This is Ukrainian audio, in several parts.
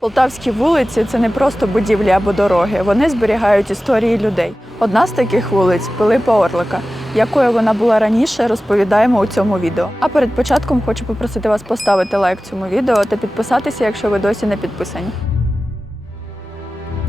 Полтавські вулиці це не просто будівлі або дороги. Вони зберігають історії людей. Одна з таких вулиць Пилипа Орлика. Якою вона була раніше, розповідаємо у цьому відео. А перед початком хочу попросити вас поставити лайк цьому відео та підписатися, якщо ви досі не підписані.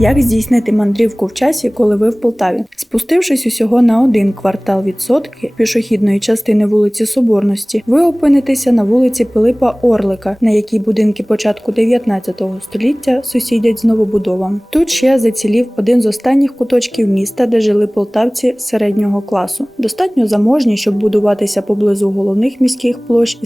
Як здійснити мандрівку в часі, коли ви в Полтаві? Спустившись усього на один квартал від сотки пішохідної частини вулиці Соборності, ви опинитеся на вулиці Пилипа Орлика, на якій будинки початку 19 століття сусідять з новобудовами. Тут ще зацілів один з останніх куточків міста, де жили полтавці середнього класу, достатньо заможні, щоб будуватися поблизу головних міських площ і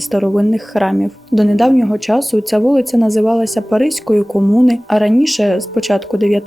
старовинних храмів. До недавнього часу ця вулиця називалася Паризькою комуни, а раніше, з початку 19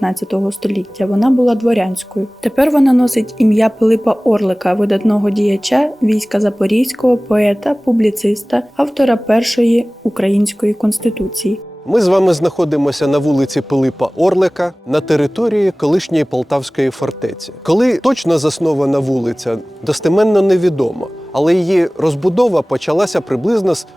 століття, вона була дворянською. Тепер вона носить ім'я Пилипа Орлика, видатного діяча війська Запорізького, поета, публіциста, автора першої української конституції. Ми з вами знаходимося на вулиці Пилипа Орлика на території колишньої Полтавської фортеці. Коли точно заснована вулиця, достеменно невідомо, але її розбудова почалася приблизно з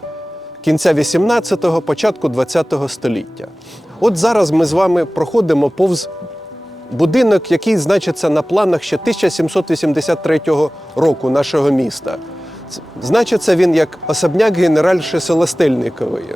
кінця 18-го, початку 20-го століття. От зараз ми з вами проходимо повз будинок, який значиться на планах ще 1783 року нашого міста. Значиться він як особняк генеральши Селестельникової,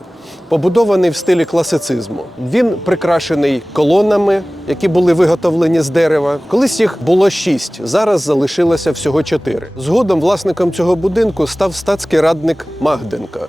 побудований в стилі класицизму. Він прикрашений колонами, які були виготовлені з дерева. Колись їх було шість, зараз залишилося всього чотири. Згодом власником цього будинку став статський радник Магденко.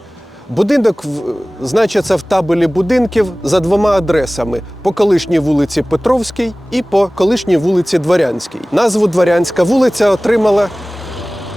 Будинок значиться в табелі будинків за двома адресами: по колишній вулиці Петровській і по колишній вулиці Дворянській. Назву Дворянська вулиця отримала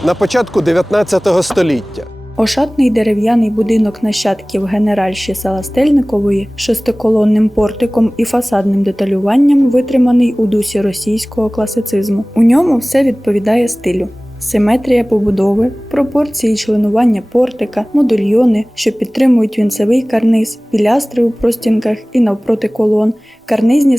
на початку 19 століття. Ошатний дерев'яний будинок нащадків генеральші села Стельникової шестиколонним портиком і фасадним деталюванням витриманий у дусі російського класицизму. У ньому все відповідає стилю. Симетрія побудови, пропорції членування портика, модульйони, що підтримують вінцевий карниз, пілястри у простінках і навпроти колон, карнизні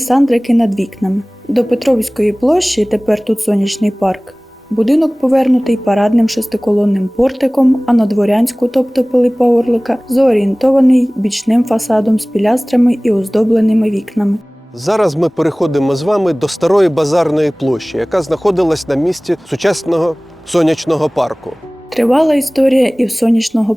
сандрики над вікнами. До Петровської площі, тепер тут сонячний парк, Будинок повернутий парадним шестиколонним портиком, а на дворянську, тобто Пилипа Орлика, зорієнтований бічним фасадом з пілястрами і оздобленими вікнами. Зараз ми переходимо з вами до старої базарної площі, яка знаходилась на місці сучасного сонячного парку. Тривала історія і в сонячного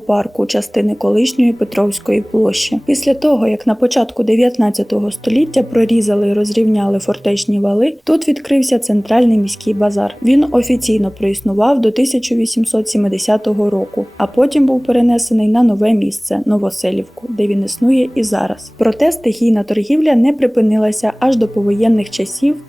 парку, частини колишньої Петровської площі. Після того, як на початку 19 століття прорізали і розрівняли фортечні вали, тут відкрився центральний міський базар. Він офіційно проіснував до 1870 року, а потім був перенесений на нове місце Новоселівку, де він існує і зараз. Проте стихійна торгівля не припинилася аж до повоєнних часів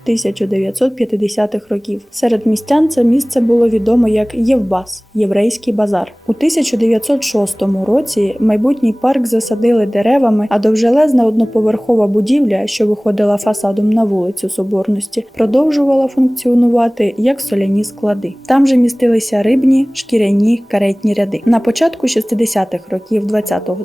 1950-х років. Серед містян це місце було відомо як Євбас єврейський базар. У 1906 році майбутній парк засадили деревами, а довжелезна одноповерхова будівля, що виходила фасадом на вулицю Соборності, продовжувала функціонувати як соляні склади. Там же містилися рибні, шкіряні, каретні ряди. На початку 60-х років ХХ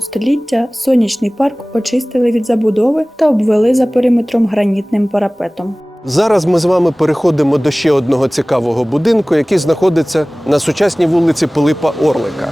століття сонячний парк очистили від забудови та обвели за периметром гранітним парапетом. Зараз ми з вами переходимо до ще одного цікавого будинку, який знаходиться на сучасній вулиці Пилипа Орлика.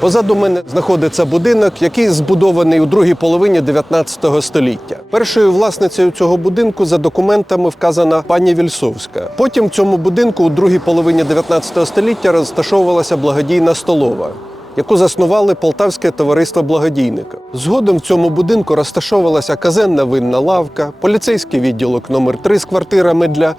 Позаду мене знаходиться будинок, який збудований у другій половині 19 століття. Першою власницею цього будинку за документами вказана пані Вільсовська. Потім в цьому будинку у другій половині 19 століття розташовувалася благодійна столова. Яку заснували Полтавське товариство благодійника. Згодом в цьому будинку розташовувалася казенна винна лавка, поліцейський відділок номер 3 з квартирами для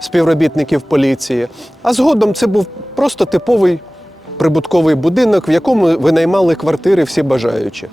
співробітників поліції. А згодом це був просто типовий прибутковий будинок, в якому винаймали квартири всі бажаючі.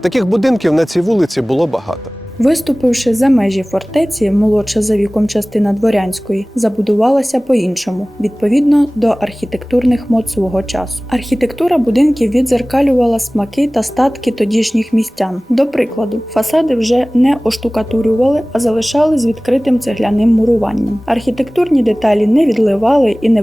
Таких будинків на цій вулиці було багато. Виступивши за межі фортеці, молодша за віком частина дворянської забудувалася по-іншому, відповідно до архітектурних мод свого часу. Архітектура будинків відзеркалювала смаки та статки тодішніх містян. До прикладу, фасади вже не оштукатурювали, а залишали з відкритим цегляним муруванням. Архітектурні деталі не відливали і не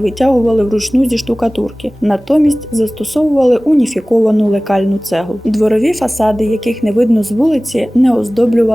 витягували вручну зі штукатурки, натомість застосовували уніфіковану лекальну цеглу. Дворові фасади, яких не видно з вулиці, не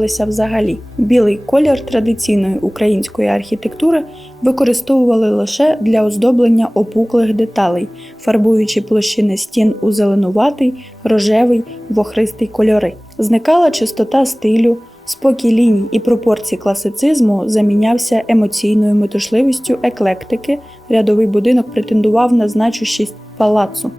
оздоблювалися взагалі. Білий колір традиційної української архітектури використовували лише для оздоблення опуклих деталей, фарбуючи площини стін у зеленуватий, рожевий, вохристий кольори. Зникала чистота стилю, спокій ліній і пропорцій класицизму замінявся емоційною метушливістю еклектики. Рядовий будинок претендував на значущість палацу.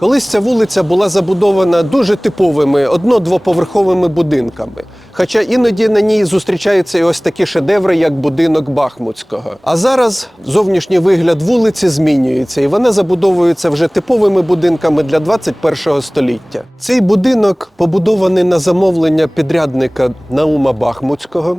Колись ця вулиця була забудована дуже типовими одно-двоповерховими будинками. Хоча іноді на ній зустрічаються і ось такі шедеври, як будинок Бахмутського. А зараз зовнішній вигляд вулиці змінюється, і вона забудовується вже типовими будинками для 21 століття. Цей будинок побудований на замовлення підрядника Наума Бахмутського.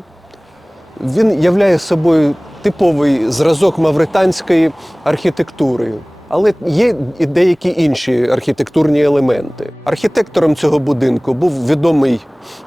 Він являє собою типовий зразок мавританської архітектури. Але є і деякі інші архітектурні елементи. Архітектором цього будинку був відомий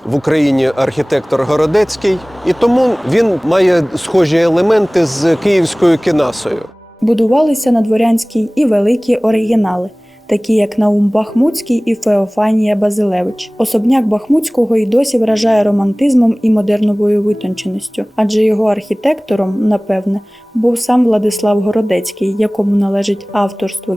в Україні архітектор Городецький, і тому він має схожі елементи з київською кінасою. Будувалися на дворянській і великі оригінали, такі як Наум Бахмутський і Феофанія Базилевич. Особняк Бахмутського і досі вражає романтизмом і модерновою витонченістю, адже його архітектором, напевне, був сам Владислав Городецький, якому належить авторство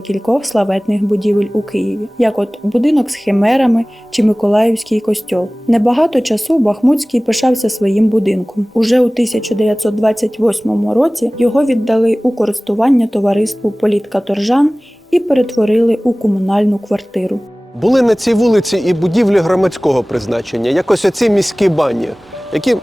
кількох славетних будівель у Києві, як от будинок з химерами чи Миколаївський костьол. Небагато часу Бахмутський пишався своїм будинком. Уже у 1928 році його віддали у користування товариству Політкаторжан і перетворили у комунальну квартиру. Були на цій вулиці і будівлі громадського призначення, якось оці міські бані, які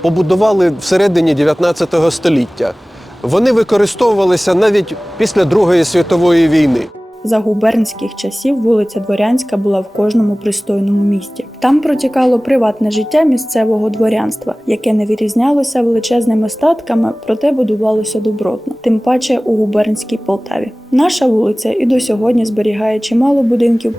побудували всередині 19 століття. Вони використовувалися навіть після Другої світової війни. За губернських часів вулиця Дворянська була в кожному пристойному місті. Там протікало приватне життя місцевого дворянства, яке не вирізнялося величезними статками, проте будувалося добротно, тим паче у губернській Полтаві. Наша вулиця і до сьогодні зберігає чимало будинків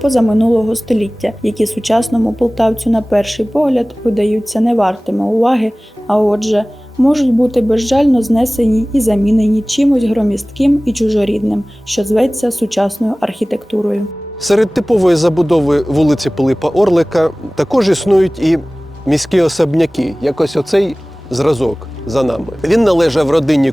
позаминулого століття, які сучасному полтавцю на перший погляд видаються невартими уваги, а отже, можуть бути безжально знесені і замінені чимось громістким і чужорідним, що зветься сучасною архітектурою. Серед типової забудови вулиці Пилипа Орлика також існують і міські особняки, якось оцей зразок за нами. Він належав родині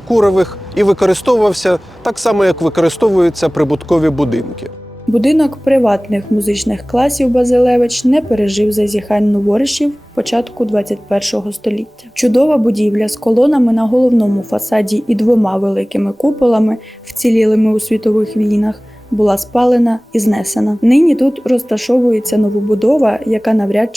Курових і використовувався так само, як використовуються прибуткові будинки. Будинок приватних музичних класів Базилевич не пережив зазіхань новоришів початку 21 століття. Чудова будівля з колонами на головному фасаді і двома великими куполами, вцілілими у світових війнах, була спалена і знесена. Нині тут розташовується новобудова, яка навряд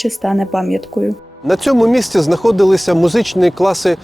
чи стане пам'яткою. На цьому місці знаходилися музичні класи е,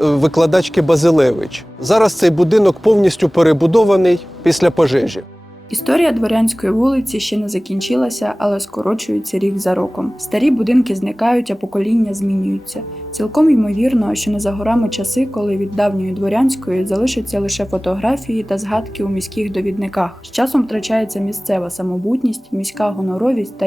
викладачки Базилевич. Зараз цей будинок повністю перебудований після пожежі. Історія дворянської вулиці ще не закінчилася, але скорочується рік за роком. Старі будинки зникають, а покоління змінюються. Цілком ймовірно, що не за горами часи, коли від давньої дворянської залишаться лише фотографії та згадки у міських довідниках. З часом втрачається місцева самобутність, міська гоноровість та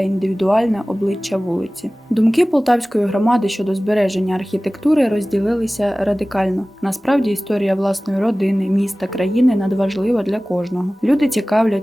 індивідуальне обличчя вулиці. Думки полтавської громади щодо збереження архітектури розділилися радикально. Насправді історія власної родини, міста, країни надважлива для кожного. Люди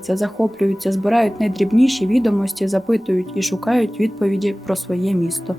цікавляться, захоплюються, збирають найдрібніші відомості, запитують і шукають відповіді про своє місто.